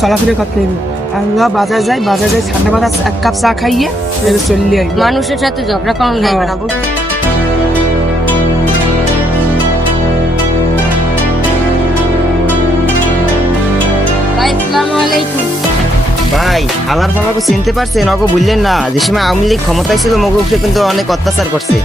চলাফেরা করতে হবে। আমরা বাজার যাই বাজার যাই ঠান্ডা বাজার এক কাপ চা খাইয়ে চললে মানুষের সাথে ঝগড়া কম হ্যাঁ। না? ভাই হালার ফালাকে চিনতে পারছেন ওকে বুঝলেন না যে সময় আওয়ামী লীগ ক্ষমতায় ছিল মগু কিন্তু অনেক অত্যাচার করছে।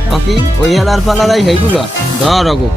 ওই হেলার পালারাই সেইগুলো ধর অগো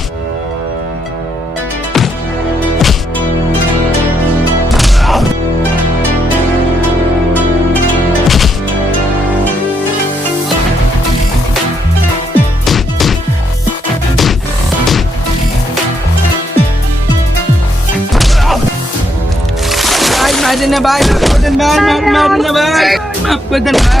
মারেন না ভাই মাফ করে দেন ভাই মার মারেন না ভাই মাফ করে দেন ভাই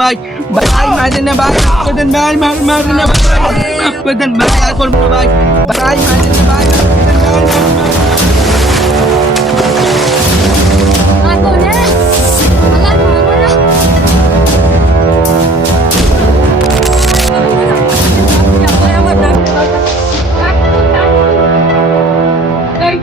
ভাই ভাই মারেন না ভাই মাফ করে দেন ভাই মার মারেন না ভাই মাফ করে দেন ভাই আর করব ভাই ভাই মারেন না ভাই মাফ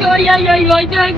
করে দেন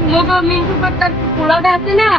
ভাই আছে না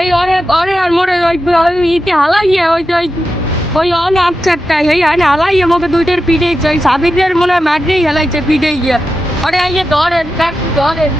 এই অরে অরে আর মোরে ওই ওই হালাইয়ে ওই যে ওই ওই অন আপচারটা এই আনে হালাই মোকে দুইটার পিঠে ওই সাবিরের মনে হয় মাঠেই হেলাইছে পিঠে গিয়ে অরে ধরেন দেখ ধরেন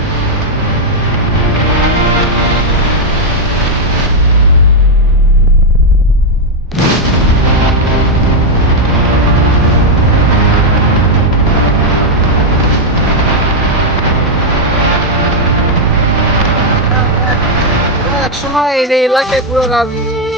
সময় এই এলাকায় পুরো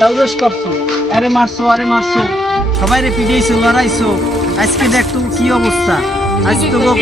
দৌড়স করছ। আরে মারছো আরে মারছো। সবাই রে পিটিয়েছো লড়াইছো। আজকে দেখ কি অবস্থা। আজ তো গো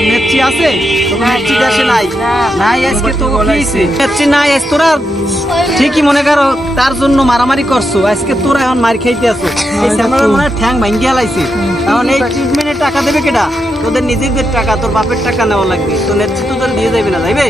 আছে তো নেত্রী দেশে নাই। নাই আজকে তো গো কি হইছে? নাই আজ তোরা ঠিকই মনে করো তার জন্য মারামারি করছ। আজকে তোরা এখন মার খাইতে আছো। এই স্যামরার মনে হয় ঠ্যাং ভাঙ্গিয়া লাইছে। এখন এই টাকা দেবে কেটা তোদের নিজেদের টাকা তোর বাপের টাকা নেওয়া লাগবে। তো নেত্রী তোদের দিয়ে যাবে না যাইবে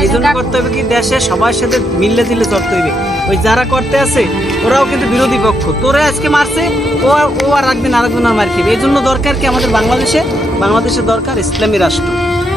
এই জন্য করতে হবে কি দেশে সবার সাথে মিললে দিলে চলতে হবে ওই যারা করতে আছে ওরাও কিন্তু বিরোধী পক্ষ। তোরা আজকে মারছে ও আর- ও আর আরেকদিন আর মার খাবে এই জন্য দরকার কি আমাদের বাংলাদেশে? বাংলাদেশের দরকার ইসলামী রাষ্ট্র।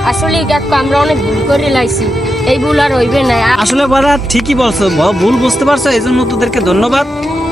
আসলে আমরা অনেক ভুল করে লাইছি। এই ভুল আর হইবে না। আসলে বড়া ঠিকই বলছো ভুল বুঝতে পারছ এই জন্য তোদেরকে ধন্যবাদ।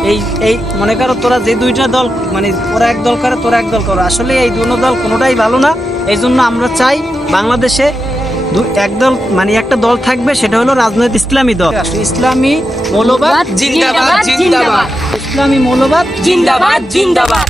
এই এই মনে করো তোরা যে দুইটা দল মানে ওরা এক দল করে তোরা এক দল করো। আসলে এই দুনো দল কোনোটাই ভালো না। এই জন্য আমরা চাই বাংলাদেশে এক দল মানে একটা দল থাকবে সেটা হলো রাজনৈতিক ইসলামী দল। ইসলামী মৌলবাদ জিন্দাবাদ জিন্দাবাদ। ইসলামী মৌলবাদ জিন্দাবাদ জিন্দাবাদ।